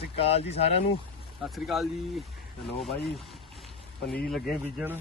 ਸ੍ਰੀ ਅਕਾਲ ਜੀ ਸਾਰਿਆਂ ਨੂੰ। ਸਤਿ ਸ੍ਰੀ ਅਕਾਲ ਜੀ। ਚਲੋ ਬਾਈ ਪਨੀਰ ਲੱਗੇ ਬੀਜਣ।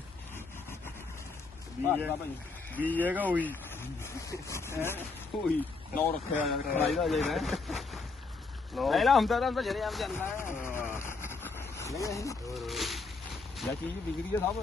ਬੀਜ ਭਾਈ ਬੀਜ ਹੈਗਾ ਹੋਈ ਨੌ ਰੱਖਿਆ ਯਾਰ ਤਾਂ ਆਮ ਜਾਂਦਾ ਹੈ। ਨਹੀਂ ਚੀਜ਼ ਵਿਗੜੀ ਹੈ ਸਭ।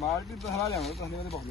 ਮਾਰ ਵੀ ਤੁਸੀਂ ਉਹਦੇ ਬਹੁਤ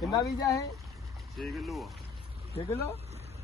ਕਿੰਨਾ ਬੀਜ ਹੈ 6 ਕਿਲੋ ਆ। 6 ਕਿਲੋ?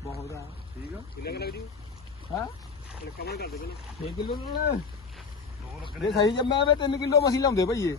ਬਹੁਤ ਆ ਠੀਕ ਆ? ਕਿੰਨਾ ਕੁ ਲੱਗ ਜੂ? ਹਾਂ? ਕਮਲ ਕਰ ਦੇ ਪਹਿਲਾਂ। 6 ਕਿਲੋ ਨਾਲ ਦੋ ਜੇ ਸਹੀ ਜੰਮਿਆ ਹੋਵੇ 3 ਕਿਲੋ ਮਸੀਂ ਲਾਉਂਦੇ ਭਈਏ।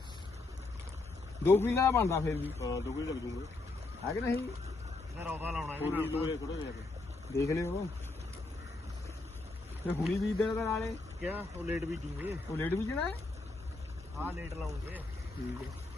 2 ਕਿਲੋ ਦਾ ਬਣਦਾ ਫਿਰ ਵੀ। ਹਾਂ ਦੋ ਹੀ ਲੱਗ ਜੂਗੇ। ਹੈ ਕਿ ਨਹੀਂ? ਫਿਰ ਰੌਦਾ ਲਾਉਣਾ ਵੀ ਥੋੜੇ ਥੋੜੇ ਦੇਖ ਲਿਓ। ਤੇ ਹੁਣੀ ਬੀਜ ਦੇਣਾ ਨਾਲੇ ਕਿਆ? ਉਹ ਲੇਟ ਬੀਜੂਗੇ। ਉਹ ਲੇਟ ਬੀਜਣਾ ਹੈ? ਆਹ ਲੇਟ ਲਾਉਂਗੇ। ਠੀਕ ਹੈ।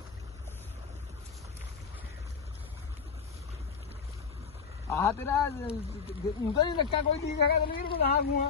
ਆਹ ਤੇਰਾ ਉਹਦਾ ਨਹੀਂ ਲੱਗਾ ਕੋਈ ਠੀਕ ਹੈਗਾ ਤੈਨੂੰ ਵੀ ਕਹਾ ਗੂਆ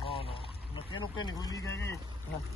ਹਾਂ ਨਾ ਨੱਕੇ ਨੁੱਕੇ ਨਹੀਂ ਕੋਈ ਲੀਕ ਹੈਗੇ।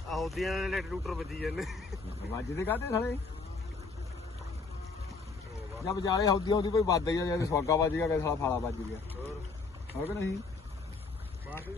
ਆਹ ਉਹਦੀਆਂ ਨੇ ਲੇਟ ਰੂਟਰ ਵੱਜੀ ਜਾਂਦੇ। ਵੱਜ ਦੇ ਕਾਤੇ ਸਾਲੇ? ਜਾਂ ਵਿਚਾਲੇ ਹੌਦੀ ਹੌਦੀ ਕੋਈ ਵੱਧ ਗਿਆ ਜਾਂ ਸਵਾਗਾ ਵੱਜ ਗਿਆ ਕਿਸੇ ਸਾਲਾ ਫਾਲਾ ਵੱਜ ਗਿਆ। ਹੋਰ? ਹੋ ਕਿ ਨਹੀਂ? ਤੇ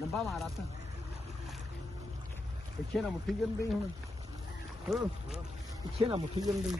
ਲੰਬਾ ਮਾਰ ਹੱਥ। ਪਿੱਛੇ ਨਾ ਮੁੱਠੀ ਜਾਂਦੀ ਹੁਣ। ਹਾਂ। ਪਿੱਛੇ ਨਾ ਮੁੱਠੀ ਜਾਂਦੀ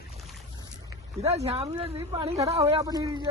ਇਹਦਾ ਸ਼ਾਮ ਨੂੰ ਨਹੀਂ ਪਾਣੀ ਖੜਾ ਹੋਇਆ ਪਨੀਰੀ 'ਚ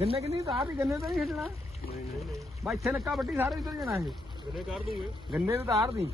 ਗੰਨੇ ਕਿੰਨੀ ਤਾਰ ਦੀ ਗੰਨੇ ਤਾਂ ਨਹੀਂ ਛੱਡਣਾ ਨਹੀਂ ਨਹੀਂ ਨਹੀਂ ਮੈਂ ਇੱਥੇ ਨੱਕਾ ਵੱਡੀ ਸਾਰੇ ਇੱਧਰ ਜਾਣਾ ਇਹ। ਗੰਨੇ ਕਰ ਦੂਗੇ। ਗੰਨੇ ਤੇ ਤਾਰ ਦੀ।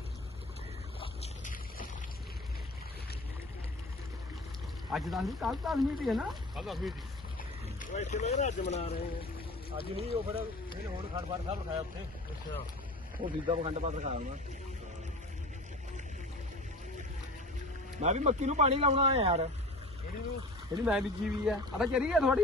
ਅੱਜ ਦਾ ਨਹੀਂ ਕੱਲ ਤਾਂ ਮੀਟ ਹੈ ਨਾ। ਕੱਲ ਦਸ ਦੀ ਉਹ ਇੱਥੇ ਮੈਂ ਅੱਜ ਮਨਾ ਰਹੇ ਹਾਂ ਅੱਜ ਨਹੀਂ ਉਹ ਫਿਰ ਇਹਨੇ ਹੁਣ ਖੜਬਾਰ ਸਾਹਿਬ ਲਿਖਾਇਆ ਉੱਥੇ। ਅੱਛਾ। ਉਹ ਸਿੱਧਾ ਪਖੰਡ ਪਾਤ ਖਾਉਂਗਾ ਮੈਂ ਵੀ ਮੱਕੀ ਨੂੰ ਪਾਣੀ ਲਾਉਣਾ ਹੈ ਯਾਰ। ਇਹਦੀ ਮੈਂ ਬੀਜੀ ਵੀ ਆ। ਆ ਤਾਂ ਚਰੀ ਆ ਥੋੜੀ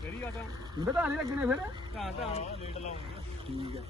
ਕਿਹੜੀ ਆ ਤਾਂ। ਵਧਾ ਨਹੀਂ ਲੱਗਣੇ ਫਿਰ। ਤਾਂ ਤਾਂ ਲੇਟ ਲਾਉਂਗੇ ਠੀਕ ਹੈ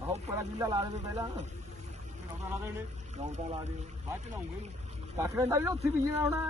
ਆਹੋ ਉੱਪਰ ਜਿੱਲਾ ਲਾ ਦੇ ਪਹਿਲਾਂ। ਰੌਦਾ ਲਾ ਦੇਣੇ। ਲੌਂਟਾ ਲਾ ਦਿਓ। ਬਾਅਦ ਚ ਲਾਉਂਗੇ ਕੱਖ ਡੰਡਾ ਵੀ ਉੱਥੇ ਬੀਜਣਾ ਹੋਣਾ।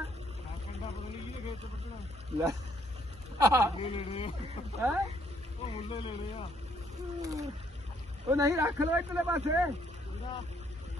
ਕੰਡਾ ਪਤਾ ਨਹੀਂ ਕਿਹਦੇ ਖੇਤ ਚ ਪੱਟਣਾ ਲੈ। ਲੈਣੇ ਆ। ਹੈ? ਉਹ ਮੁੱਲੇ ਲੈਣੇ ਆ। ਉਹ ਨਹੀਂ ਰੱਖ ਲਓ ਇੱਧਰਲੇ ਪਾਸੇ।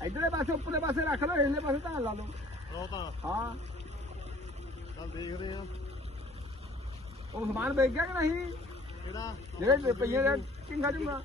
ਇੱਧਰਲੇ ਪਾਸੇ ਉੱਪਰਲੇ ਪਾਸੇ ਰੱਖ ਲਓ ਇਹਲੇ ਪਾਸੇ ਧਾਨ ਲਾ ਲਓ। ਰੌਤਾ ਹਾਂ। ਚੱਲ ਦੇਖਦੇ ਆ। ਉਹ ਸਮਾਨ ਵੇਚ ਗਿਆ ਕਿ ਨਹੀਂ? ਕਿਹੜਾ? ਜਿਹੜੇ ਪਈਆਂ ਦੇ ਚਿੰਗਾ ਚੁੰਗਾ।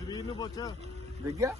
ਸਰੀਰ ਨੂੰ ਪੁੱਛ। ਵੇਚ ਗਿਆ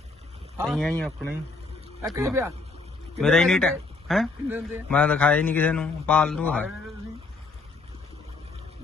ਹਾਂ। ਪਈਆਂ ਹੀ ਆਪਣੇ। ਇੱਕ ਰੁਪਿਆ ਮੇਰਾ ਹੀ ਨਹੀਂ ਟੈ ਹੈ? ਮੈਂ ਦਿਖਾਇਆ ਨਹੀਂ ਕਿਸੇ ਨੂੰ ਪਾਲ ਨੂੰ ਹੈ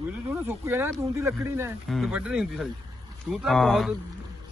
ਮੈਨੂੰ ਤੂੰ ਨਾ ਸੁੱਕ ਜਾਣਾ ਤੂੰ ਦੀ ਲੱਕੜੀ ਨੇ। ਤੇ ਵੱਢਣੀ ਹੁੰਦੀ ਸਾਲੀ। ਤੂੰ ਤਾਂ। ਬਹੁਤ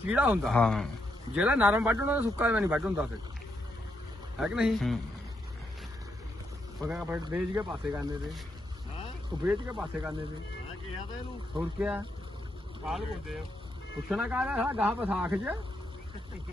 ਕੀੜਾ ਹੁੰਦਾ। ਹਾਂ। ਜਿਹੜਾ ਨਰਮ ਵੱਢਣਾ ਸੁੱਕਾ ਮੈਂ ਨਹੀਂ ਵੱਢ ਹੁੰਦਾ ਫਿਰ। ਹੈ ਕਿ ਨਹੀਂ? ਹੂੰ। ਪਕਾ ਫੜ ਵੇਚ ਕੇ ਪਾਸੇ ਕਰਨੇ ਤੇ। ਹਾਂ। ਉਹ ਵੇਚ ਕੇ ਪਾਸੇ ਕਰਨੇ ਤੇ। ਮੈਂ ਕਿਹਾ ਤਾਂ ਇਹਨੂੰ। ਹੋਰ ਕਿਆ? ਕਾਲ ਹੁੰਦੇ ਆ। ਪੁੱਛਣਾ ਕਾਹਦਾ ਹਾਂ? ਗਾਹ ਵਿਸਾਖ 'ਚ।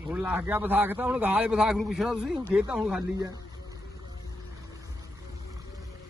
ਹੁਣ ਲੱਗ ਗਿਆ ਵਿਸਾਖ ਤਾਂ ਹੁਣ ਗਾਹ ਵਾਲੇ ਵਿਸਾਖ ਨੂੰ ਪੁੱਛਣਾ ਤੁਸੀਂ ਹੁਣ ਖੇਤ ਤਾਂ ਹੁਣ ਖਾਲੀ ਆ।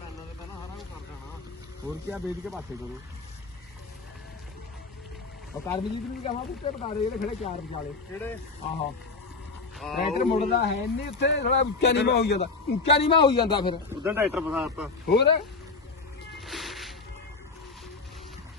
ਕੰਨਾਂ ਦੇ ਪਹਿਲਾਂ ਸਾਰਾ ਕੁਝ ਕਰ ਦੇਣਾ। ਹੋਰ ਕਿਆ ਵੇਚ ਕੇ ਪਾਸੇ ਕਰੋ। ਉਹ ਕਰਮਜੀਤ ਨੂੰ ਵੀ ਕਹਾਂ ਬੁੱਤੇ ਬਤਾ ਦੇ ਜਿਹੜੇ ਖੜੇ ਚਾਰ ਵਿਚਾਲੇ। ਕਿਹੜੇ? ਆਹ, ਟਰੈਕਟਰ ਮੁੜਦਾ ਹੈ ਨਹੀਂ ਉੱਥੇ ਥੋੜਾ ਉੱਚਾ ਨੀਵਾਂ ਹੋਈ ਜਾਂਦਾ। ਉੱਚਾ ਨੀਵਾਂ ਹੋਈ ਜਾਂਦਾ ਫਿਰ। ਉਦੋਂ ਟਰੈਕਟਰ ਫਸਾਤਾ ਹੋਰ?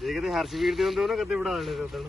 ਦੇਖਦੇ ਹਰਸ਼ਵੀਰ ਦੇ ਹੁੰਦੇ ਉਹਨਾਂ ਕਦੇ ਵੜਾ ਲੈਣੇ ਤੇ ਉਦੋਂ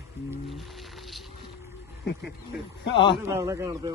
ਇਹਦੇ ਨਾਲ ਤੇ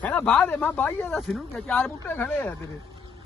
ਕਹਿੰਦਾ ਬਾਹਰ ਹੈ ਮੈਂ ਬਾਈ ਦਾ ਸਿਰੂ ਕਿ ਚਾਰ ਬੁੱਟੇ ਖੜੇ ਆ ਤੇਰੇ।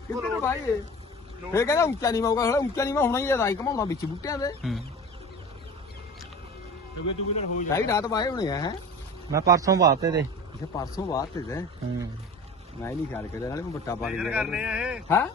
ਕਿੱਥੇ ਨੂੰ ਬਾਈ ਹੈ ਫੇਰ ਕਹਿੰਦਾ ਉੱਚਾ ਨੀਵਾਂ ਹੋਊਗਾ ਥੋੜਾ ਉੱਚਾ ਨੀਵਾਂ ਹੋਣਾ ਹੀ ਹੈ ਰਾਈ ਘਮਾਉਣਾ ਵਿੱਚ ਬੁੱਟਿਆਂ ਦੇ ਹੂੰ। ਕਿਉਂਕਿ ਤੂੰ ਵੀ ਹੋ ਸਾਰੀ ਰਾਤ ਬਾਏ ਹੋਣੇ ਆ ਹੈ? ਮੈਂ ਪਰਸੋਂ ਬਾਤੇ ਤੇ ਇਹ ਪਰਸੋਂ ਬਾਅਦ ਤੇ ਹੂੰ। ਮੈਂ ਨਹੀਂ ਖਿਆਲ ਕਰਿਆ ਨਾਲੇ ਮੈਂ ਬੱਟਾ ਪਾ ਕੇ ਲੇਜ਼ਰ ਕਰਨੇ ਆ ਇਹ। ਹਾਂ?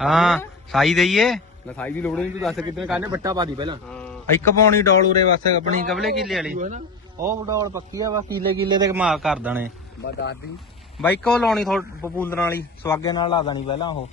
ਹਾਂ ਸਾਈ ਦਈਏ। ਲਸਾਈ ਦੀ ਲੋੜ ਨਹੀਂ ਤੂੰ ਦੱਸ ਕਿੱਦਾਂ ਕਰਨੇ ਬੱਟਾ ਪਾ ਦੀ ਪਹਿਲਾਂ। ਹਾਂ। ਇੱਕ ਪਾਉਣੀ ਡੋਲ ਉਰੇ ਬਸ ਆਪਣੀ ਕਬਲੇ ਕਿੱਲੇ ਵਾਲੀ। ਨਾ। ਉਹ ਡੋਲ ਪੱਕੀ ਆ ਬਸ ਕਿੱਲੇ ਕਿੱਲੇ ਤੇ ਮਾਰ ਕਰ ਦੇਣੇ। ਬਸ ਦੱਸ ਦੀ। ਬਾਈ ਕੋ ਲਾਉਣੀ ਥੋੜ ਪਪੂਲਰਾਂ ਵਾਲੀ ਸਵਾਗੇ ਨਾਲ ਲਾ ਦੇਣੀ ਪਹਿਲਾਂ ਉਹ।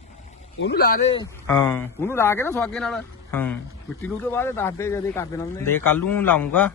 ਉਹਨੂੰ ਲਾ ਦੇ। ਹਾਂ। ਉਹਨੂੰ ਲਾ ਕੇ ਨਾ ਸਵਾਗੇ ਨਾਲ। ਹਾਂ। ਮਿੱਟੀ ਨੂੰ ਤੋਂ ਬਾਅਦ ਦੱਸ ਦੇ ਜਦੇ ਕਰ ਦੇਣਾ ਉਹਨੇ। ਦੇ ਕੱਲ ਨੂੰ ਲਾਉਂਗਾ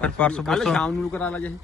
ਫਿਰ ਪਰਸੋਂ ਕੱਲ ਪਰਸੋਂ ਸ਼ਾਮ ਨੂੰ ਕਰਾ ਲਾ ਜੇ।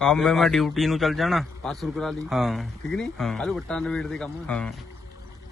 ਕੰਮ ਮੈਂ ਮੈਂ ਡਿਊਟੀ ਨੂੰ ਚੱਲ ਜਾਣਾ। ਪਰਸੋਂ ਨੂੰ ਕਰਾ ਲਈ। ਹਾਂ। ਠੀਕ ਨਹੀਂ ਹਾਂ। ਕੱਲ ਬੱਟਾ ਨਵੇੜ ਦੇ ਕੰਮ। ਹਾਂ।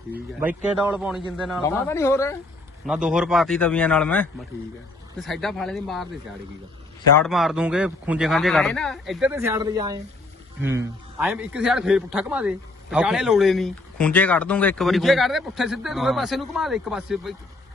ਠੀਕ ਹੈ। ਬਾਈ ਕੇ ਡੋਲ ਪਾਉਣੀ ਜਿੰਦੇ ਨਾਲ ਤਾਂ। ਤਾਂ ਨਹੀਂ ਹੋਰ? ਨਾ ਦੋਹਰ ਪਾਤੀ ਤਵੀਆਂ ਨਾਲ ਮੈਂ। ਬਸ ਠੀਕ ਹੈ। ਤੇ ਸਾਈਡਾਂ ਫਾਲੇ ਦੀ ਮਾਰ ਦੇ ਸਿਆੜੇ ਕੀ ਛਾੜ ਮਾਰ ਦੂੰਗੇ ਖੁੰਝੇ ਖਾਂਝੇ ਆਏ ਕੱਢ। ਨਾ ਇੱਧਰ ਤੇ ਸਿਆੜ ਲਈ ਆਏ। ਹੂੰ। ਆਏ ਇੱਕ ਸਿਆੜ ਫੇਰ ਪੁੱਠਾ ਘਮਾ ਦੇ. ਵਿਚਾਲੇ ਲੋੜੇ ਨਹੀਂ ਖੁੰਝੇ ਕੱਢ ਦੂੰਗੇ ਇੱਕ ਵਾਰੀ ਦੂਜੇ ਕੱਢਦੇ ਪੁੱਠੇ ਸਿੱਧੇ ਦੂਏ ਹਾਂ। ਪਾਸੇ ਨੂੰ ਘਮਾ ਦੇ ਇੱਕ ਪਾਸੇ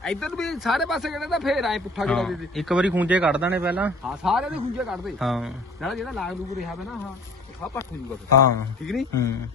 ਇੱਧਰ ਵੀ ਸਾਰੇ ਪਾਸੇ ਕਿਹੜੇ ਤਾਂ ਫੇਰ ਆਏ ਪੁੱਠਾ ਜਿਹੜਾ ਦੇ ਇੱਕ ਵਾਰੀ ਖੁੰਝੇ ਕੱਢ ਦੇਣੇ ਪਹਿਲਾਂ। ਹਾਂ ਸਾਰੇ ਦੇ ਖੁੰਝੇ ਕੱਢਦੇ। ਹਾਂ। ਨਾਲ ਜਿਹੜਾ ਲਾਗ ਲੂਗ ਰਿਹਾ ਵਾ ਨਾ ਹਾਂ ਸਭ ਪੱਠ ਜੂਗਾ ਫਿਰ। ਹਾਂ। ਠੀਕ ਨਹੀਂ ਹੂੰ।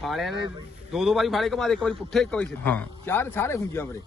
ਫਾਲਿਆਂ ਦੇ ਦੋ ਦੋ ਵਾਰੀ ਫਾਲੇ ਘਮਾ ਦੇ ਇੱਕ ਵਾਰੀ ਪੁੱਠੇ ਇੱਕ ਵਾਰੀ ਸਿੱਧੇ। ਹਾਂ। ਚਾਰ ਸਾਰੇ ਹੁੰਜੀਆਂ ਮਰੇ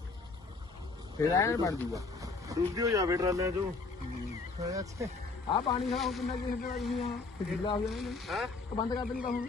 ਫਿਰ ਐਨ ਬਣ ਜੂਗਾ। ਡੁੱਬਦੀ ਹੋ ਜਾਵੇ ਟਰਾਲਿਆਂ ਚੋਂ। ਆ ਪਾਣੀ ਖੜਾ ਹੋ ਕਿੰਨਾ ਕਿਸੇ ਦਾ ਤੁਸੀਂ ਆ। ਫਿੱਲਾ ਹੋ ਜਾਣਾ ਇਹਨੇ। ਹੈ? ਤਾਂ ਬੰਦ ਕਰ ਦੇਣੀ ਤਾਂ ਹੁਣ।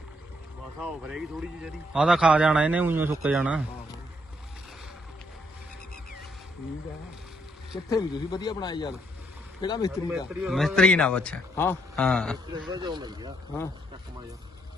ਮਾਸਾ ਹੋ ਕਰੇਗੀ ਥੋੜੀ ਜਿਹੀ ਜਿਹੜੀ। ਆਹ ਤਾਂ ਖਾ ਜਾਣਾ ਇਹਨੇ ਉਈਓ ਸੁੱਕ ਜਾਣਾ। ਠੀਕ ਆ। ਕਿੱਥੇ ਵੀ ਤੁਸੀਂ ਵਧੀਆ ਬਣਾਏ ਯਾਰ। ਕਿਹੜਾ ਮਿਸਤਰੀ ਦਾ? ਮਿਸਤਰੀ ਮਿਸਤਰੀ ਨਾ ਪੁੱਛ। ਹਾਂ। ਹਾਂ। ਹਾਂ। ਚੱਕ ਮਾਰ ਜਾ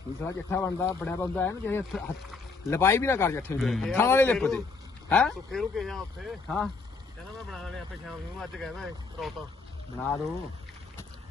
ਇਹ ਸਾਲਾ ਚੱਠਾ ਬਣਦਾ ਬਣਿਆ ਬੰਦਾ ਹੈ ਨਾ ਜਿਹੇ ਹੱਥ- ਹੱਥ- ਲਪਾਈ ਵੀ ਨਾ ਕਰ ਚੱਠੇ ਨੂੰ। ਹੂੰ। ਹੱਥਾਂ ਵਾਲੇ ਲਿਪ ਤੇ ਹੈ? ਸੁੱਖੇ ਨੂੰ ਕਿਹਾ ਉੱਥੇ। ਹਾਂ। ਕਹਿੰਦਾ ਮੈਂ ਬਣਾ ਲੈਣੇ ਆਪੇ ਸ਼ਾਮ ਨੂੰ ਅੱਜ ਕਹਿੰਦਾ ਰੌਤਾ। ਬਣਾ ਦੋ।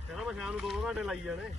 ਕਹਿੰਦਾ ਮੈਂ ਸ਼ਾਮ ਨੂੰ ਦੋ ਦੋ ਘੰਟੇ ਲਾਈ ਜਾਣੇ।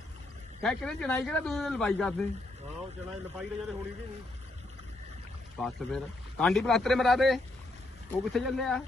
ਕਹਿ ਕਿਹਨੇ ਚਣਾਈ ਕਿਹੜਾ ਤੂੰ ਲਪਾਈ ਕਰਦੇ? ਹਾਂ ਉਹ ਲਪਾਈ ਤਾਂ ਜਦੇ ਹੋਣੀ ਵੀ ਨਹੀਂ। ਬਸ ਫਿਰ। ਕਾਂਡੀ ਪਲਾਸਟਰ ਮਰਾ ਦੇ। ਉਹ ਕਿੱਥੇ ਚੱਲਿਆ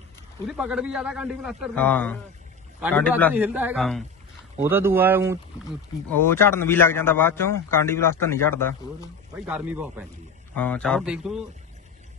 ਉਹਦੀ ਪਕੜ ਵੀ ਜ਼ਿਆਦਾ ਕਾਂਡੀ ਪਲਾਸਟਰ ਦੀ। ਹਾਂ। ਕਾਂਡੀ ਪਲਾਸਟਰ ਨਹੀਂ ਹਿਲਦਾ ਹੈਗਾ। ਹਾਂ। ਉਹਦਾ ਦੂਆ ਉਹ ਝੜਨ ਵੀ ਲੱਗ ਜਾਂਦਾ ਬਾਅਦ ਚੋਂ। ਕਾਂਡੀ ਪਲਾਸਟਰ ਨਹੀਂ ਝੜਦਾ। ਹੋਰ ਭਾਈ ਗਰਮੀ ਬਹੁਤ ਪੈਂਦੀ ਹੈ। ਹਾਂ ਚਾਰ ਦੇਖ ਤੂੰ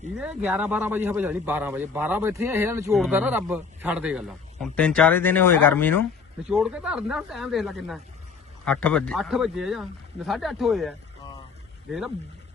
ਇਹਦੇ 11 12 ਵਜੇ ਹਵੇ ਜਾਣੀ 12 ਵਜੇ। 12 ਵਜੇ ਇੱਥੇ ਇਹ ਨਿਚੋੜਦਾ ਨਾ ਰੱਬ ਛੱਡ ਦੇ ਗੱਲਾਂ। ਹੁਣ ਤਿੰਨ ਚਾਰੇ ਦਿਨ ਹੋਏ ਗਰਮੀ ਨੂੰ। ਨਿਚੋੜ ਕੇ ਧਰ ਦਿੰਦਾ ਟਾਈਮ ਦੇਖ ਲੈ ਕਿੰਨਾ। 8 ਵਜੇ 8 ਵਜੇ ਜਾਂ 8:30 ਹੋਏ ਆ। ਹਾਂ। ਦੇਖ ਲੈ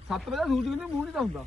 7 ਵਜੇ ਸੂਰਜ ਵੀ ਮੂੰਹ ਨਹੀਂ ਤਾਂ ਹੁੰਦਾ।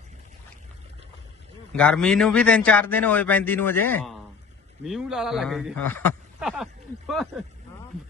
ਗਰਮੀ ਨੂੰ ਵੀ ਤਿੰਨ ਚਾਰ ਦਿਨ ਹੋਏ ਪੈਂਦੀ ਨੂੰ ਅਜੇ। ਹਾਂ। ਮੀਂਹ ਲਾਲਾ ਲੱਗੇਗੇ ਹਾਂ।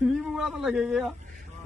ਮੀਂਹ ਮੂੰਹ ਤਾਂ ਲੱਗੇਗਾ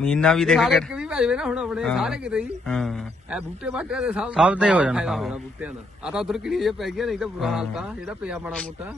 ਮੀਨਾ ਵੀ ਦੇਖ ਸਾਰੇ ਕੇ ਕਿ ਵੀ ਭਜਵੇ ਨਾ ਹੁਣ ਆਪਣੇ। ਸਾਰੇ ਕਿਤੇ ਹੀ। ਹਾਂ। ਇਹ ਬੂਟੇ ਬਾਟਿਆਂ ਦੇ ਸਭ। ਸਭ ਦੇ ਹੋ ਜਾਣਾ, ਬੂਟਿਆਂ ਦਾ। ਆ ਤਾਂ ਉਧਰ ਕਿਹੜੀ ਜੇ ਪੈ ਗਿਆ ਨਹੀਂ ਤਾਂ ਬੁਰਾ ਹਾਲ ਤਾਂ ਜਿਹੜਾ ਪਿਆ ਮਾੜਾ ਮੋਟਾ।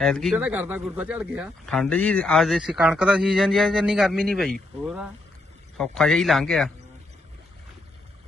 ਐਤਕੀ ਬੂਟੇ ਦਾ ਕਰਦਾ ਗੁਰਦਾ ਝੜ ਗਿਆ। ਠੰਡ ਜੀ ਅੱਜ ਦੇ ਸੀ ਕਣਕ ਦਾ ਸੀਜ਼ਨ ਜੀ ਅੱਜ ਇੰਨੀ ਗਰਮੀ ਨਹੀਂ ਪਈ। ਹੋਰ ਆ? ਸੌਖਾ ਜਿਹਾ ਹੀ ਲੰਘ ਗਿਆ।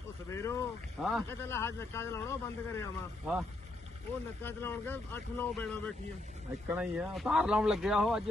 ਉਹ ਸਵੇਰੋਂ ਹਾਂ। ਕਹਿੰਦਾ ਲੈ ਹੱਜ ਨੱਕਾ ਚਲਾਉਣਾ ਬੰਦ ਕਰਿਆ ਵਾ ਹਾਂ। ਉਹ ਨੱਕਾ ਚਲਾਉਣ ਕੇ 8-9 ਬੈਣਾ ਬੈਠੀਆਂ। ਇੱਕਣਾ ਹੀ ਆ ਤਾਰ ਲਾਉਣ ਲੱਗਿਆ ਉਹ ਅੱਜ।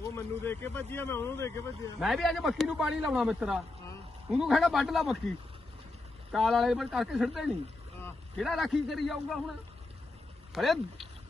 ਉਹ ਮੈਨੂੰ ਦੇਖ ਕੇ ਭੱਜੀਆਂ ਮੈਂ ਉਹਨੂੰ ਦੇਖ ਕੇ ਭੱਜਿਆ। ਮੈਂ ਵੀ ਅੱਜ ਮੱਕੀ ਨੂੰ ਪਾਣੀ ਲਾਉਣਾ ਮਿੱਤਰਾ। ਹਾਂ। ਉਹਨੂੰ ਖੜਾ ਵੱਢ ਲਾ ਮੱਕੀ। ਕਾਲ ਵਾਲੇ ਪਰ ਕਰਕੇ ਛੱਡਦੇ ਨਹੀਂ। ਕਿਹੜਾ ਰਾਖੀ ਕਰੀ ਜਾਊਗਾ ਹੁਣ? ਅਰੇ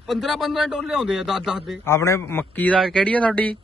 15 15 ਟੋਲੇ ਆਉਂਦੇ ਆ 10 10 ਦੇ। ਆਪਣੇ ਮੱਕੀ ਦਾ ਕਿਹੜੀ ਆ ਤੁਹਾਡੀ?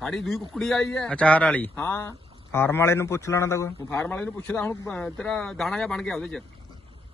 ਸਾਡੀ ਦੂਈ ਕੁੱਕੜੀ ਆਈ ਹੈ। ਅਚਾਰ ਵਾਲੀ। ਹਾਂ। ਫਾਰਮ ਵਾਲੇ ਨੂੰ ਪੁੱਛ ਲੈਣਾ ਤਾਂ ਕੋਈ। ਫਾਰਮ ਵਾਲੇ ਨੂੰ ਪੁੱਛਦਾ ਹੁਣ ਤੇਰਾ ਦਾਣਾ ਜਿਹਾ ਬਣ ਗਿਆ ਉਹਦੇ ਚ।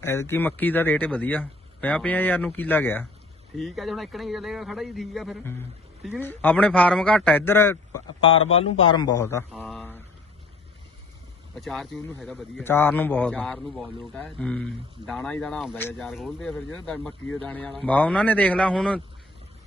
ਐਤਕੀ ਮੱਕੀ ਦਾ ਰੇਟ ਵਧੀਆ। 50 ਹਜ਼ਾਰ ਨੂੰ ਕੀਲਾ ਗਿਆ। ਠੀਕ ਹੈ ਜੇ ਹੁਣ ਇੱਕ ਨਹੀਂ ਚੱਲੇਗਾ ਖੜਾ ਹੀ ਠੀਕ ਆ ਫਿਰ। ਹੂੰ। ਠੀਕ ਨਹੀਂ? ਆਪਣੇ ਫਾਰਮ ਘੱਟ ਆ ਇੱਧਰ ਪ- ਪਾਰ ਵੱਲ ਨੂੰ ਫਾਰਮ ਬਹੁਤ ਆ। ਹਾਂ। ਅਚਾਰ ਚੂਰ ਨੂੰ ਹੈਗਾ ਵਧੀਆ। ਅਚਾਰ ਨੂੰ ਬਹੁਤ ਆ। ਅਚਾਰ ਨੂੰ ਬਹੁਤ ਲੋਟ ਹੈ ਹੂੰ। ਦਾਣਾ ਹੀ ਦਾਣਾ ਆਉਂਦਾ ਜੇ ਅਚਾਰ ਖੋਲਦੇ ਆ ਫਿਰ ਜਿਹੜਾ ਦ- ਮੱਕੀ ਦੇ ਦਾਣੇ ਵਾਲਾ। ਬਾ ਉਹਨਾਂ ਨੇ ਦੇਖ ਲਾ ਹੁਣ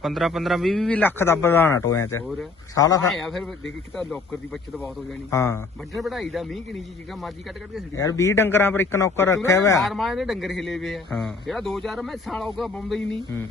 15 15 20 20 ਲੱਖ ਦਾ ਬਦਾਨਾ ਟੋਇਆਂ ਹੋਰ? ਸਾਲਾ ਸਾ- ਆਇਆ ਫਿਰ ਦੇਖ ਇੱਕ ਤਾਂ ਲੋਕਰ ਦੀ ਬੱਚਤ ਬਹੁਤ ਹੋ ਜਾਣੀ। ਹਾਂ। ਵੱਡਣ ਵਢਾਈ ਦਾ ਮੀਂਹ ਕਿਣੀ ਜੀ ਜਿਹੜਾ ਮਰਜ਼ੀ ਕੱਟ ਕੱਟ ਕੇ ਸਿੱਟੀ ਯਾਰ 20 ਡੰਗਰਾਂ ਪਰ ਇੱਕ ਨੌਕਰ ਰੱਖਿਆ ਹੋਇਆ। ਫਾਰਮਾਂ ਦੇ ਡੰਗਰ ਹਿਲੇ ਵੇ ਆ। ਹਾਂ। ਜਿਹੜਾ ਦੋ ਚਾਰ ਮੈਂ ਸਾਲਾ ਉਹਦਾ ਬੰਦਾ ਹੀ ਨਹੀਂ। ਹੂੰ।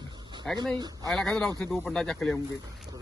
ਹੈ ਕਿ ਨਹੀਂ? ਅਗਲਾ ਕਹਿੰਦਾ ਉੱਥੇ ਦੋ ਪੰਡਾ ਚੱਕ ਲਿਆਉਂਗੇ।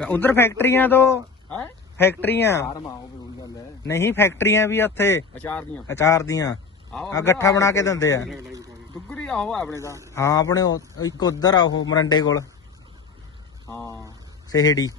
ਉਧਰ ਫੈਕਟਰੀਆਂ ਤੋਂ ਹੈ? ਫੈਕਟਰੀਆਂ। ਫਾਰਮਾ ਉਹ ਵੀ ਉਹੀ ਗੱਲ ਹੈ। ਨਹੀਂ ਫੈਕਟਰੀਆਂ ਵੀ ਆ ਉੱਥੇ। ਅਚਾਰ ਦੀਆਂ। ਅਚਾਰ ਦੀਆਂ। ਆਹੋ ਆ ਗੱਠਾ ਬਣਾ ਕੇ ਦਿੰਦੇ ਆ। ਦੁੱਗਰੀ ਆਹੋ ਆ ਆਪਣੇ ਦਾ। ਹਾਂ ਆਪਣੇ ਉਹ- ਇੱਕ ਉਧਰ ਆ ਉਹ ਮਰੰਡੇ ਕੋਲ। ਹਾਂ। ਸੇਹੜੀ।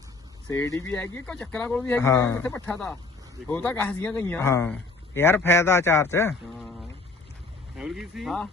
ਸੇੜੀ ਵੀ ਹੈਗੀ ਕੋ ਚੱਕਰਾਂ ਕੋਲ ਵੀ ਹੈਗੀ ਹਾਂ। ਆ, ਕਿੱਥੇ ਪੱਠਾ ਦਾ ਉਹ ਤਾਂ ਕਹਸੀਆਂ ਗਈਆਂ। ਹਾਂ। ਯਾਰ ਫਾਇਦਾ ਅਚਾਰ ਚ। ਹਾਂ। ਹੋਰ ਕੀ ਸੀ? ਹਾਂ।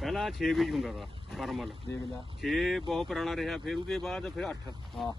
ਪਹਿਲਾਂ 6 ਬੀਜ ਹੁੰਦਾ ਦਾ ਪਰਮਲ। ਦੇਖ ਲੈ। 6 ਬਹੁਤ ਪੁਰਾਣਾ ਰਿਹਾ ਫਿਰ ਉਹਦੇ ਬਾਅਦ ਫਿਰ 8 ਹਾਂ।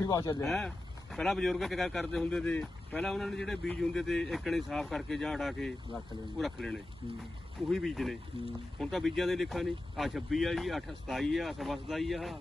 ਹੀ ਬਹੁਤ ਚੱਲਿਆ ਹੈ? ਪਹਿਲਾਂ ਬਜ਼ੁਰਗ ਕੀ ਕਰ- ਕਰਦੇ ਹੁੰਦੇ ਤੇ ਪਹਿਲਾਂ ਉਹਨਾਂ ਨੇ ਜਿਹੜੇ ਬੀਜ ਹੁੰਦੇ ਤੇ ਇੱਕਣੇ ਸਾਫ਼ ਕਰਕੇ ਜਾਂ ਅੜਾ ਕੇ ਰੱਖ ਉਹ ਰੱਖ ਲੈਣੇ। ਹੂੰ, ਉਹੀ ਬੀਜ ਨੇ। ਹੂੰ। ਹੁਣ ਤਾਂ ਬੀਜਾਂ ਦੇ ਲਿਖਾ ਨਹੀਂ। ਆ 26 ਆ ਜੀ 8 27 ਆ ਸਵਾ 27 ਆ ਆ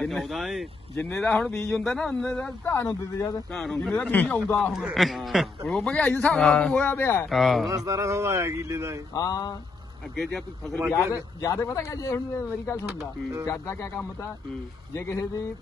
ਜਿੰਨੇ- 14 ਏ। ਜਿੰਨੇ ਦਾ ਹੁਣ ਬੀਜ ਹੁੰਦਾ ਨਾ ਉਹਨੇ ਦਾ ਧਾਨ ਹੁੰਦੇ ਤੇ ਜਦ। ਹੁੰਦੇ। ਜਿੰਨੇ ਦਾ ਬੀਜ ਆਉਂਦਾ ਹੁਣ। ਹਾਂ। ਹੁਣ ਉਹ ਮਹਿੰਗਾਈ ਦੇ ਹਿਸਾਬ ਨਾਲ ਹੋਇਆ ਪਿਆ। ਹਾਂ। 1700 ਦਾ ਆਇਆ ਕਿੱਲੇ ਦਾ ਇਹ। ਹਾਂ। ਅੱਗੇ ਜੇ ਫਸਲ ਯਾਦ ਯਾਦ ਪਤਾ ਕਿਆ ਜੇ ਹੁਣ ਮੇਰੀ ਗੱਲ ਸੁਣ ਲਾ। ਹੂੰ। ਜਦ ਦਾ ਕਿਆ ਕੰਮ ਤਾਂ? ਹੂੰ। ਜੇ ਕਿਸੇ ਦੀ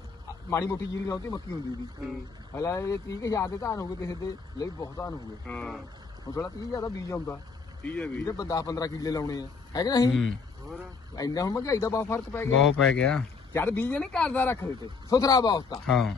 ਮਾੜੀ ਮੋਟੀ ਜੀਰੀ ਲਾਉਂਦੀ ਮੱਕੀ ਹੁੰਦੀ ਦੀ। ਹੂੰ। ਹਲਾ ਇਹ 30 ਕੇ ਹਜ਼ਾਰ ਦੇ ਧਾਨ ਹੋ ਗਏ ਕਿਸੇ ਦੇ ਲਈ ਬਹੁਤ ਧਾਨ ਹੋ ਗਏ। ਹਾਂ। ਹੁਣ ਥੋੜਾ 30 ਜ਼ਿਆਦਾ ਬੀਜ ਆਉਂਦਾ। ਠੀਕ ਹੈ ਵੀ ਇਹਦੇ 10 15 ਕਿੱਲੇ ਲਾਉਣੇ ਆ। ਹੈ ਕਿ ਨਹੀਂ? ਹੂੰ। ਹੋਰ? ਇੰਨਾ ਹੁਣ ਮਹਿੰਗਾਈ ਦਾ ਬਹੁਤ ਫ਼ਰਕ ਪੈ ਗਿਆ। ਬਹੁਤ ਪੈ ਗਿਆ। ਜਦ ਬੀਜ ਨਹੀਂ ਘਰ ਦਾ ਰੱਖ ਦਿੱਤੇ ਸੁਥਰਾ ਬਹੁਤ। ਹਾਂ।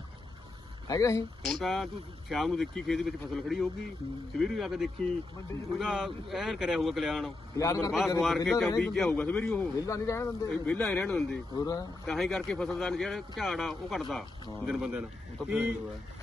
ਹੈ ਕਿ ਨਹੀਂ ਹੁਣ ਤਾਂ ਤੂੰ ਸ਼ਾਮ ਨੂੰ ਦੇਖੀ ਖੇਤ ਵਿੱਚ ਫਸਲ ਖੜੀ ਹੋਊਗੀ ਸਵੇਰੇ ਆ ਕੇ ਦੇਖੀ ਉਹਦਾ ਐਨ ਕਰਿਆ ਹੋਊਗਾ ਕਲਿਆਣ। ਕਲਿਆਣ ਕਰਕੇ ਸਵਾਰ ਕੇ ਕਿਉਂ ਬੀਜਿਆ ਹੋਊਗਾ ਸਵੇਰੇ ਉਹ। ਵਿਹਲਾ ਨਹੀਂ ਰਹਿਣ ਦਿੰਦੇ। ਵਿਹਲਾ ਹੀ ਰਹਿਣ ਦਿੰਦੇ। ਹੋਰ? ਤਾਂ ਹੀ ਕਰਕੇ ਫਸਲ ਦਾ ਜਿਹੜਾ ਝਾੜ ਆ ਉਹ ਘਟਦਾ ਦਿਨ ਬੰਦੇ ਨਾਲ ਤਾਂ।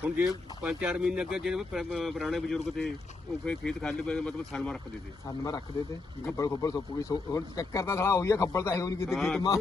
ਹੁਣ ਜੇ 5-4 ਮਹੀਨੇ ਅੱਗੇ ਜਿਹੜੇ ਪੁਰਾ- ਪੁਰਾਣੇ ਬਜ਼ੁਰਗ ਤੇ ਉਹ ਫੇਰ ਖੇਤ ਖਾਲੀ ਪਏ ਮਤਲਬ ਸਾਲਮਾ ਰੱਖਦੇ ਤੇ। ਸੰਨ ਮੈਂ ਰੱਖਦੇ ਤੇ। ਖੱਬਲ ਖੱਬਲ ਸੁੱਕ ਗਈ ਸੋ- ਹੁਣ ਚੱਕਰ ਤਾਂ ਸਾਲਾ ਉਹੀ ਆ ਖੱਬਲ ਤਾਂ ਇਹੋ ਨਹੀਂ ਕਿਤੇ। ਖੇਤ ਮਾਂ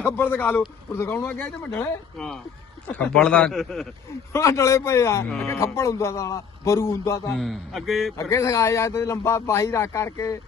ਖੱਬਲ ਦਿਖਾ ਲਓ। ਪਰ ਆ ਗਿਆ ਤੇ ਢਲੇ ਹਾਂ। ਖੱਬਲ ਦਾ ਆ ਪਏ ਆ। ਅੱਗੇ ਖੱਬਲ ਹੁੰਦਾ ਤਾਂ ਸਾਲਾ ਬਰੂ ਹੁੰਦਾ ਤਾਂ। ਅੱਗੇ ਅੱਗੇ ਸਗਾਇਆ ਜਾਂਦਾ ਤੇ ਲੰਬਾ ਬਾਹੀ ਰੱਖ ਕਰਕੇ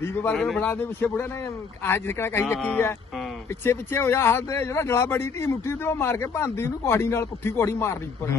ਦੀਪ ਵਰਗੇ ਨੂੰ ਬਣਾ ਦੇ ਪਿੱਛੇ ਬੁੜੇ ਨੇ ਅੱਜ ਜਿਕਣਾ ਕਹੀ ਚੱਕੀ ਹੈ ਪਿੱਛੇ ਪਿੱਛੇ ਹੋ ਜਾ ਹੱਥ ਤੇ ਜਿਹੜਾ ਡਲਾ ਬੜੀ ਤੀ ਮੁੱਠੀ ਤੇ ਉਹ ਮਾਰ ਕੇ ਭਾਂਦੀ ਉਹਨੂੰ ਕੁਹਾੜੀ ਨਾਲ ਪੁੱਠੀ ਕੁਹਾੜੀ ਮਾਰਨੀ ਉੱਪਰ।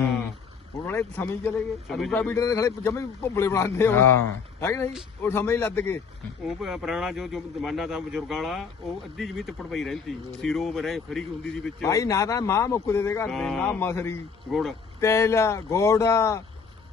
ਹੁਣ ਵਾਲੇ ਸਮੇਂ ਹੀ ਚਲੇ ਗਏ। ਅਨੂਪਾ ਬੀਟਰ ਦੇ ਖਲੇ ਜਮੇ ਭੁੱਬਲੇ ਬਣਾਉਂਦੇ ਆ। ਹਾਂ। ਹੈ ਕਿ ਨਹੀਂ? ਉਹ ਸਮੇਂ ਹੀ ਲੱਦ ਗਏ ਉਹ ਪ- ਪੁਰਾਣਾ ਜੋ ਜੋ ਜ਼ਮਾਨਾ ਤਾਂ ਬਜ਼ੁਰਗਾਂ ਵਾਲਾ ਉਹ ਅੱਧੀ ਜ਼ਮੀਨ ਤਿੱਪੜ ਪਈ ਰਹਿੰਦੀ। ਸੀਰੋ ਬਰੇ ਖਰੀ ਹੁੰਦੀ ਸੀ ਵਿੱਚ। ਭਾਈ ਨਾ ਤਾਂ ਮਾਂ ਮੁੱਕਦੇ ਦੇ ਘਰ ਦੇ ਨਾ ਹਾਂ। ਮਸਰੀ। ਗੁੜ। ਤੇਲ ਗੋੜ।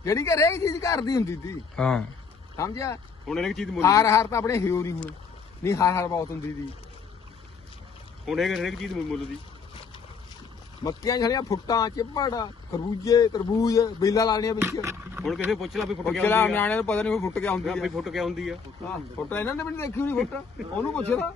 ਜਿਹੜੀ ਕਿ ਹਰੇਕ ਚੀਜ਼ ਘਰ ਦੀ ਹੁੰਦੀ ਸੀ। ਹਾਂ। ਸਮਝਿਆ? ਹੁਣ ਇਹ ਚੀਜ਼ ਮੁੱਲ। ਹਾਰ ਹਾਰ ਤਾਂ ਆਪਣੇ ਹਿਓ ਨਹੀਂ ਹੁਣ ਨਹੀਂ ਹਾਰ ਹਾਰ ਬਹੁਤ ਹੁੰਦੀ ਸੀ। ਹੁਣ ਇਹ ਹਰੇਕ ਚੀਜ਼ ਮੁੱਲ ਦੀ ਮੱਕੀਆਂ ਛੜੀਆਂ ਫੁੱਟਾਂ ਚਿੱਪੜ ਖਰਬੂਜੇ ਤਰਬੂਜ ਬੇਲਾ ਲਾਣੀਆਂ ਵਿੱਚ। ਹੁਣ ਕਿਸੇ ਪੁੱਛ ਲਾ ਵੀ ਫੁੱਟ ਗਿਆ ਹੁੰਦੀ ਆ। ਨਿਆਣਿਆਂ ਨੂੰ ਪਤਾ ਨਹੀਂ ਫੁੱਟ ਕੇ ਆਉਂਦੀ ਵੀ ਹੈ ਫੁੱਟ ਕੇ ਆਉਂਦੀ ਆ। ਫੁੱਟ ਇਹਨਾਂ ਨੇ ਵੀ ਨਹੀਂ ਦੇਖੀ ਹੋਣੀ ਫੁੱਟ। ਉਹਨੂੰ ਪੁੱਛ ਲਾ।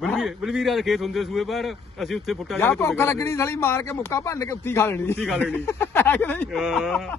ਬਲਵੀਰ ਬਲਵੀਰਾਂ ਦੇ ਖੇਤ ਹੁੰਦੇ ਸੂਏ ਪਰ ਅਸੀਂ ਉੱਥੇ ਫੁੱਟਾ ਜਾਂ ਭੁੱਖ ਲੱਗਣੀ ਸਾਲੀ ਮਾਰ ਕੇ ਮੁੱਕਾ ਭੰਨ ਕੇ ਉੱਤੀ ਖਾ ਲੈਣੀ। ਉੱਤੀ ਖਾ ਲੈਣੀ। ਹੈ ਕਿ ਨਹੀਂ? ਹਾਂ।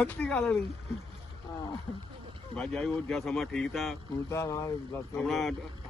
ਉੱਤੀ ਖਾ ਲੈਣੀ। ਬਾਜ ਜਾਈ ਉਹ ਜਾਂ ਸਮਾਂ ਠੀਕ ਤਾਂ ਹੁਣ ਤਾਂ ਨਾ ਦੱਸ ਆਪਣਾ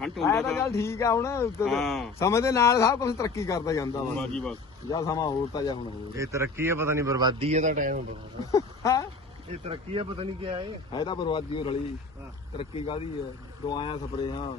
ਹੰਟ ਹੁੰਦਾ ਤਾਂ ਤਾਂ ਗੱਲ ਠੀਕ ਆ ਹੁਣ ਹਾਂ। ਸਮੇਂ ਦੇ ਨਾਲ ਸਭ ਕੁਝ ਤਰੱਕੀ ਕਰਦਾ ਜਾਂਦਾ ਵਾ। ਬਾਜੀ ਬਸ। ਜਾਂ ਸਮਾਂ ਹੋਰ ਤਾਂ ਜਾਂ ਹੁਣ ਹੋਰ। ਇਹ ਤਰੱਕੀ ਹੈ ਪਤਾ ਨਹੀਂ ਬਰਬਾਦੀ ਹੈ ਦਾ ਟਾਈਮ ਹੁੰਦਾ। ਹੈ? ਇਹ ਤਰੱਕੀ ਹੈ ਪਤਾ ਨਹੀਂ ਕੀ ਹੈ ਹੈ ਤਾਂ ਬਰਬਾਦੀ ਹੋ ਰਲੀ। ਹਾਂ। ਤਰੱਕੀ ਕਾਦੀ ਹੈ ਦਵਾਈਆਂ ਸਪਰੇਆਂ।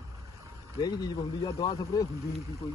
ਹਰੇਕ ਚੀਜ਼ ਹੁੰਦੀ ਆ ਦਵਾ ਸਪਰੇ ਹੁੰਦੀ ਨਹੀਂ ਸੀ ਕੋਈ।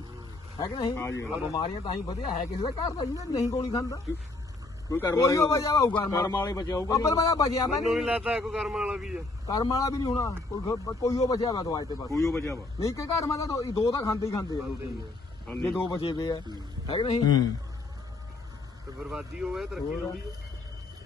ਹੈ ਕਿ ਨਹੀਂ? ਹਾਂ ਜੀ, ਹਾਂ। ਆਹ ਬਿਮਾਰੀਆਂ ਤਾਂ ਹੀ ਵਧਿਆ ਹੈ ਕਿਸੇ ਦਾ ਘਰ ਦਾ ਜਿਹਨੇ ਨਹੀਂ ਗੋਲੀ ਖਾਂਦਾ। ਕੋਈ ਕਰਮ ਕੋਈ ਉਹ ਵਜ੍ਹਾ ਹੋਊ ਕਰਮ ਕਰਮ ਵਾਲੇ। ਬਚਾਊਗਾ ਅੱਬਲ ਵਾਲਾ ਬਚਿਆ ਮੈਂ ਮੈਨੂੰ ਨਹੀਂ ਨਹੀਂ ਲੱਗਦਾ ਕੋਈ ਕਰਮ ਵਾਲਾ ਵੀ ਹੈ। ਕਰਮ ਵਾਲਾ ਵੀ ਨਹੀਂ ਹੋਣਾ। ਕੋਈ ਕੋਈ ਉਹ ਬਚਿਆ ਵਾ ਦਵਾਈ ਤੇ ਬਸ। ਕੋਈ ਉਹ ਬਚਾ ਵਾ। ਨਹੀਂ ਕਿ ਘਰ ਮੈਂ ਤਾਂ ਦੋ- ਦੋ ਤਾਂ ਖਾਂਦੇ ਹੀ ਖਾਂਦੇ ਆ। ਜੇ ਦੋ ਬਚੇ ਪਏ ਆ। ਹੈ ਕਿ ਨਹੀਂ? ਹੂੰ। ਤੇ ਬਰਬਾਦੀ ਹੋਵੇ ਤਰੱਕੀ। ਹੋਈ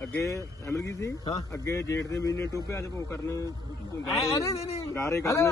ਅੱਗੇ ਐਮਲ ਕੀ ਸੀ ਹਾਂ। ਅੱਗੇ ਜੇਠ ਦੇ ਮਹੀਨੇ ਟੋਪਿਆਂ ਚ ਭੋ ਕਰਨ ਨਹੀਂ ਨਹੀਂ ਗਾਰੇ ਕਰਨੇ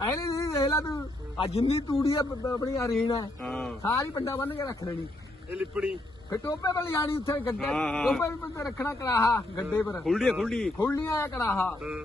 ਐਨੇ ਨਹੀਂ ਦੇਖ ਲੈ ਤੂੰ। ਆ ਜਿੰਨੀ ਤੂੜੀ ਆ ਆਪਣੀ ਹਰੀਣ ਹੈ। ਹਾਂ। ਸਾਰੀ ਪੰਡਾ ਬੰਨ ਕੇ ਰੱਖ ਲੈਣੀ। ਇਹ ਲਿਪਣੀ। ਫਿਰ ਟੋਪੇ ਪਰ ਜਾਣੀ ਉੱਥੇ ਗੱਡੇ ਹਾਂ। ਟੋਪੇ ਵੀ ਉੱਤੇ ਰੱਖਣਾ ਕਰਾਹਾ ਗੱਡੇ ਪਰ। ਖੁੱਲਦੀ ਖੁੱਲਦੀ ਖੁੱਲਣੀਆਂ ਆ ਕਰਾਹਾ ਹਾਂ।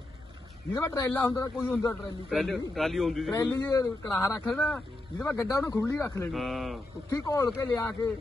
ਜਿਹਦੇ ਪਰ ਟਰੇਲਾ ਹੁੰਦਾ ਤਾਂ ਕੋਈ ਹੁੰਦਾ ਟਰੈਲੀ ਟਰਾਲੀ ਟਰਾਲੀ। ਹੁੰਦੀ ਸੀ ਟਰੈਲੀ ਜੇ ਕਰਾਹਾ ਰੱਖ ਲੈਣਾ ਜਿਹਦੇ ਪਰ ਗੱਡਾ ਉਹਨੇ ਖੁੱਲੀ ਰੱਖ ਲੈਣੀ। ਹਾਂ। ਉੱਥੇ ਹੀ ਘੋਲ ਕੇ ਲਿਆ ਕੇ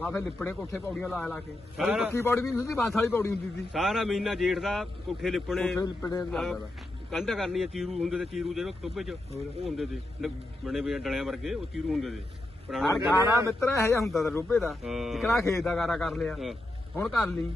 ਮਾ ਫਿਰ ਲਿਪੜੇ ਕੋਠੇ ਪੌੜੀਆਂ ਲਾ ਲਾ ਕੇ। ਸਾਰੀ ਸਾਰਾ- ਪੱਕੀ ਪੌੜੀ ਵੀ ਨਹੀਂ ਹੁੰਦੀ ਬਾਂਸ ਵਾਲੀ ਪੌੜੀ ਹੁੰਦੀ ਸੀ। ਸਾਰਾ ਮਹੀਨਾ ਜੇਠ ਦਾ ਕੋਠੇ ਲਿਪਣੇ ਕੋਠੇ ਲਿਪੜੇ ਲੱਗਦਾ ਤਾ। ਕੰਧਾ ਕਰਨੀ ਆ ਚੀਰੂ ਹੁੰਦੇ ਤੇ ਚੀਰੂ ਜਿਹੜੇ ਟੋਪੇ ਚ ਉਹ ਹੁੰਦੇ ਤੇ ਨ- ਬਣੇ ਪਏ ਡਲਿਆਂ ਵਰਗੇ ਉਹ ਚੀਰੂ ਹੁੰਦੇ ਤੇ ਹਰ ਪੁਰਾਣੇ ਗਾਰਾ ਮਿੱਤਰ ਇਹ ਜਿਹਾ ਹੁੰਦਾ ਤਾਂ ਰੋਬੇ ਦਾ। ਹਾਂ। ਇਕਣਾ ਖੇਤ ਦਾ ਗਾਰਾ ਕਰ ਲਿਆ। ਹਾਂ। ਹੁਣ ਕਰ ਲਈ।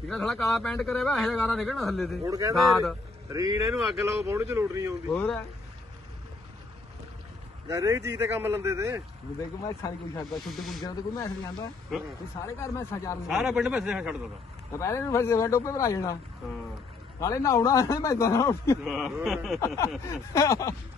ਜਿਹੜਾ ਥੋੜਾ ਕਾਲਾ ਪੈਂਟ ਕਰੇ ਵਾ ਇਹ ਜਿਹਾ ਗਾਰਾ ਨਿਕਲਣਾ ਥੱਲੇ ਤੇ। ਹੁਣ ਕਹਿੰਦੇ ਰੀੜ ਇਹਨੂੰ ਅੱਗ ਲਾਓ ਪਾਉਣ ਚ ਲੋੜ ਨਹੀਂ ਆਉਂਦੀ। ਹੋਰ ਹੈ ਇਹ ਚੀਜ਼ ਤੇ ਕੰਮ ਲੰਦੇ ਤੇ। ਦੇਖ ਮੈਂ ਸਾਰੀ ਕੋਈ ਛੱਡਦਾ ਛੁੱਟੇ ਗੁੱਜਰਾਂ ਤੇ ਕੋਈ ਮੈਸ ਨਹੀਂ ਆਂਦਾ ਤੇ ਸਾਰੇ ਘਰ ਮੈਸਾਂ ਚਾਰ ਨੂੰ ਸਾਰਾ ਪਿੰਡ ਮੈਸੇ ਛੱਡ ਦਿੰਦਾ। ਦੁਪਹਿਰੇ ਨੂੰ ਫਿਰ ਸੇਵਾ ਟੋਪੇ ਭਰਾ ਜਾਣਾ। ਹਾਂ। ਨਾਲੇ ਨਹਾਉਣਾ ਮੈਂ ਤਾਂ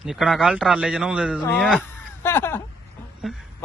ਨਿਕਣਾ ਕੱਲ ਟਰਾਲੇ ਚ ਨਹਾਉਂਦੇ ਤੇ ਤੁਸੀਂ। ਆ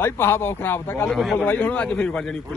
ਭਾਈ ਪਹਾ ਬਹੁਤ ਖਰਾਬ ਤਾਂ ਕੱਲ ਕੋਈ ਦਵਾਈ ਹੁਣ ਅੱਜ ਫੇਰ ਵੱਜ ਜਾਣੀ ਉੱਪਰ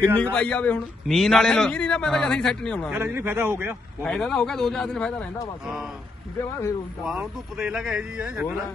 ਕਿੰਨੀ ਕੁ ਆ। ਪਾਈ ਆਵੇ ਹੁਣ? ਮੀਂਹ ਨਾਲੇ ਲੋ- ਮੀਂਹ ਨਹੀਂ ਨਾ ਮੈਂ ਤਾਂ ਜਦ ਸੈੱਟ ਨਹੀਂ ਆਉਣਾ। ਯਾਰ ਅਜਲੀ ਫਾਇਦਾ ਹੋ ਗਿਆ। ਫਾਇਦਾ ਤਾਂ ਹੋ ਗਿਆ ਦੋ ਚਾਰ ਦਿਨ ਫਾਇਦਾ ਰਹਿੰਦਾ ਬਸ। ਹਾਂ। ਇਹਦੇ ਬਾਅਦ ਫੇਰ ਉਹੀ ਵਾਹ ਹੁਣ ਧੁੱਪ ਦੇ ਲੱਗੇ ਜੀ ਹੋਰ? ਛੱਡਣਾ।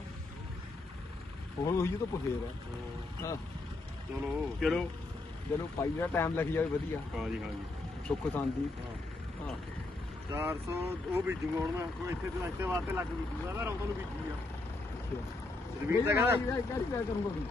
ਹੋਰ ਉਹੀ ਤਾਂ ਫੇਰ ਹੈ। ਹਾਂ। ਚਲੋ ਚਲੋ। ਚਲੋ ਪਾਈ ਦਾ ਟਾਈਮ ਲੱਗ ਜਾਵੇ ਵਧੀਆ। ਹਾਂ ਜੀ ਹਾਂ ਜੀ। ਸੁੱਖ ਸ਼ਾਂਤੀ। ਹਾਂ। 400 ਉਹ ਬੀਜੂਗਾ ਹੁਣ ਮੈਂ। ਉਹ ਇੱਥੇ ਤੇ ਇੱਥੇ ਵਾਸਤੇ ਲੱਗ ਬੀਜੂਗਾ। ਨਾ ਰੌਂਕਾਂ ਨੂੰ ਬੀਜੂਗਾ। ਰਵੀਰ ਦਾ ਕਹਿੰਦਾ ਕਰੂੰਗਾ। ਵੀ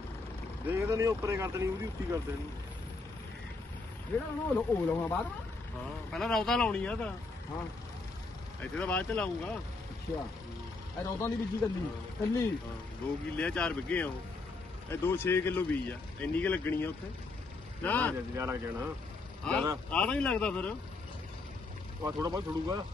ਦੇਖਦਾ ਨਹੀਂ ਉੱਪਰੇ ਕਰ ਦੇਣੀ ਉਹਦੀ ਉੱਤੀ ਕਰ ਦੇਣੀ। ਜਿਹੜਾ ਉਹਨੂੰ ਉਹ ਲਾਉਣਾ ਬਾਅਦ ਹਾਂ ਪਹਿਲਾਂ ਰੌਤਾ ਲਾਉਣੀ ਆ ਤਾਂ। ਹਾਂ। ਇੱਥੇ ਤਾਂ ਬਾਅਦ ਚ ਲਾਉਂਗਾ ਅੱਛਾ। ਇਹ ਰੌਤਾਂ ਦੀ ਬੀਜੀ ਕੱਲੀ ਕੱਲੀ? ਹਾਂ 2 ਕਿੱਲੇ ਆ 4 ਵਿੱਗੇ ਆ ਉਹ। ਇਹ 2 6 ਕਿਲੋ ਬੀਜ ਆ ਇੰਨੀ ਕਿ ਲੱਗਣੀ ਆ ਉੱਥੇ। ਨਾ। ਜ਼ਿਆਦਾ ਲੱਗ ਜਾਣਾ ਆ ਨਹੀਂ ਲੱਗਦਾ ਫਿਰ। ਉਹ ਥੋੜਾ ਬਹੁਤ ਛੁੜੂਗਾ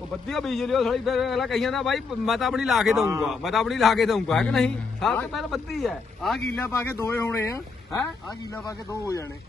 ਉਹ ਵਧੀਆ ਬੀਜ ਲਿਓ ਸਾਲੀ ਫਿਰ ਅਗਲਾ ਕਹੀ ਜਾਂਦਾ ਬਾਈ ਮੈਂ ਤਾਂ ਆਪਣੀ ਲਾ ਕੇ ਦਊਂਗਾ ਮੈਂ ਤਾਂ ਆਪਣੀ ਲਾ ਕੇ ਦਊਂਗਾ ਹੈ ਕਿ ਨਹੀਂ? ਸਭ ਤੋਂ ਪਹਿਲਾਂ ਬੱਦੀ ਹੈ। ਆ ਕੀਲਾ ਪਾ ਕੇ ਦੋਏ ਹੋਣੇ ਆ। ਹੈ? ਆ ਕੀਲਾ ਪਾ ਕੇ ਦੋ ਹੋ ਜਾਣੇ।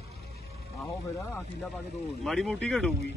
ਆਹੋ ਫਿਰ ਆਸੀਲਾ ਪਾ ਕੇ ਦੋ ਹੋਣੀ। ਮਾੜੀ ਮੋਟੀ ਘਟੂਗੀ।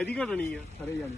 ਇਹਦੀ ਘਟਣੀ ਆ। ਸਰੇ ਜਾਣੀ।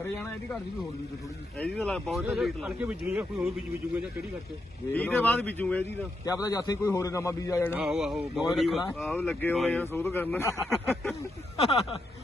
ਸਰੇ ਜਾਣਾ ਇਹਦੀ ਘਰ ਦੀ ਵੀ ਹੋਰ ਵੀ ਥੋੜੀ ਜਿਹੀ। ਇਹਦੀ ਤਾਂ ਲੱਗ- ਬਹੁਤ ਲੇਟ ਲੱਗ ਅਣਕੇ ਬੀਜਣੀ ਆ ਕੋਈ ਹੋਰ ਬੀਜ ਬੀਜੂਗਾ ਜਾਂ ਕਿਹੜੀ ਕਰਕੇ? 20 ਦੇ ਬਾਅਦ ਬੀਜੂਗਾ ਇਹਦੀ ਤਾਂ। ਕਿਆ ਪਤਾ ਜਾਥੇ ਕੋਈ ਹੋਰ ਨਵਾਂ ਬੀਜ ਆ ਜਾਣਾ। ਆਹੋ ਆਹੋ ਦੋਏ ਬੋਡੀ ਰੱਖਣਾ। ਆਹੋ ਲੱਗੇ ਹੋਏ ਆ ਸੋਧ ਕਰਨ।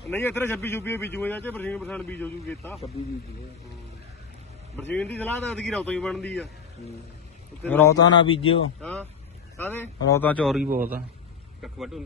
ਨਹੀਂ ਇੱਥੇ 26 ਛੁੱਬੀ ਬੀਜੂਗਾ ਜਾਂ 50% ਬੀਜ ਹੋ ਜੂ ਗੇਤਾ 26 ਬੀਜ ਬਰਸੀਨ ਦੀ ਸਲਾਹ ਤਾਂ ਰੌਤਾ ਹੀ ਬਣਦੀ ਆ। ਰੌਤਾ ਨਾ ਬੀਜਿਓ। ਹਾਂ ਕਾਦੇ ਰੌਤਾ ਚੋਰੀ ਬਹੁਤ ਆ। ਕੱਖ ਵੱਟੂ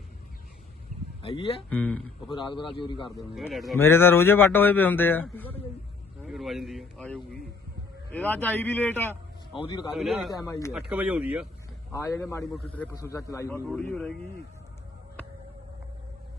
ਹੈਗੀ ਆ? ਹੂੰ। ਉਹ ਫਿਰ ਰਾਤ ਬਰਾ ਚੋਰੀ ਕਰਦੇ ਹੋਣੇ। ਇਹ ਲੈਟ ਦਾ ਮੇਰੇ ਤਾਂ ਰੋਜ਼ੇ ਵੱਟ ਹੋਏ ਪਏ ਹੁੰਦੇ ਆ। ਰਵਾ ਜਾਂਦੀ ਆ ਆ ਜਾਊਗੀ। ਇਹਦਾ ਅੱਜ ਆਈ ਵੀ ਲੇਟ ਆ। ਆਉਂਦੀ ਰਕਾ ਲਈ ਟਾਈਮ ਆਈ ਹੈ 8 ਵਜੇ ਆਉਂਦੀ ਆ। ਆ ਜਿਹੜੇ ਮਾੜੀ ਮੋਟੀ ਟ੍ਰਿਪ ਸੋਚਾ ਚਲਾਈ ਥੋੜੀ ਹੋਈ ਹੋ ਰਹੇਗੀ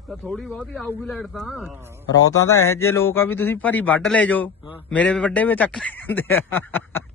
ਤਾਂ ਥੋੜੀ ਬਹੁਤ ਹੀ ਆਊਗੀ ਲਾਈਟ ਤਾਂ। ਹਾਂ। ਰੌਤਾ ਤਾਂ ਇਹੋ ਜਿਹੇ ਲੋਕ ਆ ਵੀ ਤੁਸੀਂ ਭਰੀ ਵੱਢ ਲੈ ਜੋ ਹਾਂ। ਮੇਰੇ ਵੱਡੇ ਵੇ ਚੱਕ ਲੈ ਜਾਂਦੇ ਆ।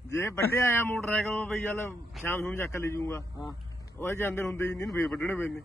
ਜੇ ਵੱਡੇ ਆਇਆ ਮੋਟਰਸਾਈਕਲ ਉਹ ਬਈ ਚੱਲ ਸ਼ਾਮ ਨੂੰ ਚੱਕ ਲੈ ਜਾਊਗਾ। ਹਾਂ। ਉਹ ਜਾਂਦੇ ਹੁੰਦੇ ਹੀ ਨਹੀਂ ਫੇਰ ਵੱਢਣੇ ਪੈਂਦੇ।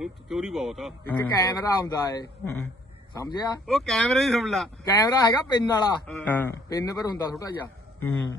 ਹੁਣ ਚੋਰੀ ਬਹੁਤ ਆ। ਇੱਕ ਕੈਮਰਾ ਆਉਂਦਾ ਏ। ਹੂੰ। ਸਮਝਿਆ? ਉਹ ਕੈਮਰੇ ਹੀ ਸੁਣ ਲਾ। ਕੈਮਰਾ ਹੈਗਾ ਪਿੰਨ ਵਾਲਾ। ਹਾਂ। ਪਿੰਨ ਪਰ ਹੁੰਦਾ ਛੋਟਾ ਜਿਹਾ। ਹੂੰ।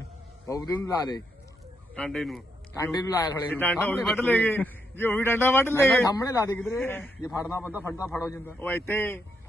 ਬਹੁਦੇ ਨੂੰ ਲਾ ਦੇ। ਟਾਂਡੇ ਨੂੰ। ਟਾਂਡੇ ਨੂੰ ਲਾਇਆ ਖੜੇ ਜੇ ਨੂੰ। ਡਾਂਡਾ ਉਹ ਵੀ ਸਾਹਮਣੇ ਵੱਢ ਲੈ ਗਏ ਜੇ ਉਹ ਵੀ ਡਾਂਡਾ ਵੱਢ ਲੈ ਮੈਂ ਗਏ ਸਾਹਮਣੇ ਲਾ ਦੇ ਕਿਧਰੇ। ਜੇ ਫੜਨਾ ਬੰਦਾ ਫੜਦਾ ਫੜ ਹੋ ਜਾਂਦਾ। ਉਹ ਇੱਥੇ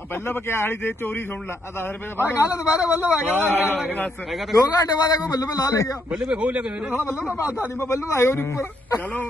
ਆ ਬੱਲਬ ਕਿਆ ਹਾਲੀ ਦੇ ਚੋਰੀ ਸੁਣ ਲਾ। ਆ 10 ਰੁਪਏ ਦਾ ਆ ਗੱਲ ਦੁਬਾਰਾ ਬੱਲੂ ਆ ਗਿਆ ਬਸ। ਦੋ ਘੰਟੇ ਬਾਅਦ ਕੋਈ ਬੱਲੂ ਲਾ ਲੈ ਗਿਆ ਬੱਲੇ ਵੇ ਖੋਲ ਲਿਆ ਕਿਸੇ ਨੇ। ਸਾਲਾ ਬੱਲੂ ਨਾ ਬਾਦਾ ਨਹੀਂ ਮੈਂ ਬੱਲੂ ਆਇਓ ਨਹੀਂ ਉੱਪਰ। ਚਲੋ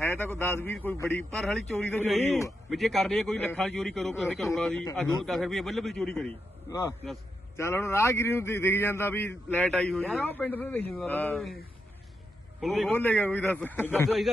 ਹੈ ਤਾਂ ਕੋਈ 10 20 ਕੋਈ ਬੜੀ ਪਰ ਹਾਲੀ ਚੋਰੀ ਤਾਂ ਚੋਰੀ ਨਹੀਂ ਹੋਆ ਵੀ ਜੇ ਕਰ ਲਈਏ ਕੋਈ ਲੱਖਾਂ ਦੀ ਚੋਰੀ ਕਰੋ ਕਿਸੇ ਕਰੋੜਾਂ ਦੀ। ਆ 10 ਰੁਪਏ ਬੱਲੇ ਵੀ ਚੋਰੀ ਕਰੀ। ਦੱਸ। ਚੱਲ ਹੁਣ ਰਾਹਗੀਰੀ ਨੂੰ ਦਿ- ਦਿਖ ਜਾਂਦਾ ਵੀ ਲਾਈਟ ਆਈ ਹੋਈ ਯਾਰ ਹੈ ਉਹ ਪਿੰਡ ਤੇ ਦੇਖ ਜਾਂਦਾ। ਹੁਣ ਉਹ ਖੋਲ ਲੇਗਾ ਕੋਈ ਦੱਸ। ਦੱਸ ਇਹਦਾ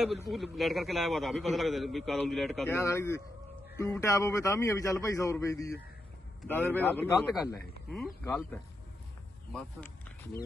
ਲਾਈਟ ਕਰਕੇ ਲਾਇਆ ਵਾ ਵੀ ਪਤਾ ਲੱਗਦਾ ਵੀ ਕਦ ਆਉਂਦੀ ਲਾਈਟ ਕਦ ਕਿਆ ਵਾਲੀ ਟੂਬ ਟੈਬ ਹੋਵੇ ਤਾਂ ਵੀ ਆ ਵੀ ਚੱਲ ਭਾਈ 100 ਰੁਪਏ ਦੀ ਹੈ 10 ਰੁਪਏ ਦਾ ਗਲਤ ਗੱਲ ਹੈ ਹੂੰ? ਗਲਤ ਹੈ। ਬਸ।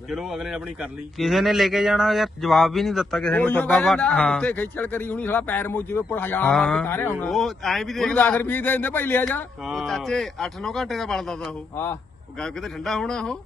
ਚਲੋ ਅਗਲੇ ਨੇ ਆਪਣੀ ਕਰ ਲਈ। ਕਿਸੇ ਨੇ ਲੈ ਕੇ ਜਾਣਾ ਯਾਰ ਜਵਾਬ ਵੀ ਨਹੀਂ ਦਿੱਤਾ ਕਿਸੇ ਨੂੰ ਸੱਬਾ ਵਾ ਹਾਂ। ਉੱਤੇ ਖੇਚਲ ਕਰੀ ਹੁਣੀ ਸਾਲਾ ਪੈਰ ਮੋਜੇ ਦੇ ਉੱਪਰ ਹਜ਼ਾਰ। ਮਾਰ ਕੇ ਹੋਣਾ। ਉਹ ਐਂ ਵੀ ਦੇਖ ਉਹਨੂੰ ਲਾ। 10 ਰੁਪਏ ਦੇ ਦਿੰਦੇ ਭਾਈ ਲਿਆ ਜਾ। ਉਹ ਚਾਚੇ 8-9 ਘੰਟੇ ਦਾ ਬਣਦਾ ਤਾ ਉਹ। ਹਾਂ। ਉਹ ਗਾ ਕਿਤੇ ਠੰਡਾ ਹੋਣਾ ਉਹ।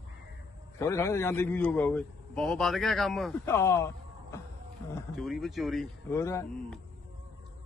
ਸਾਰੇ ਸਾਰੇ ਜਾਂਦੇ ਵੀ ਹੋਗਾ ਓਏ। ਬਹੁਤ ਵੱਧ ਗਿਆ ਕੰਮ। ਹਾਂ। ਚੋਰੀ ਵਿੱਚ ਚੋਰੀ। ਹੋਰ? ਹੂੰ।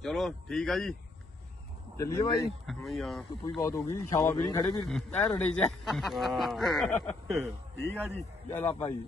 ਚਲੋ ਠੀਕ ਆ ਜੀ। ਚੱਲੀਏ ਭਾਈ ਨਹੀਂ ਆ। ਧੁੱਪ ਵੀ ਬਹੁਤ ਹੋ ਗਈ ਛਾਵਾ ਵੀ ਨਹੀਂ ਖੜੇ ਵੀ ਐ ਰੜੇ ਚ। ਹਾਂ। ਠੀਕ ਆ ਜੀ। ਚੱਲ ਆ ਭਾਈ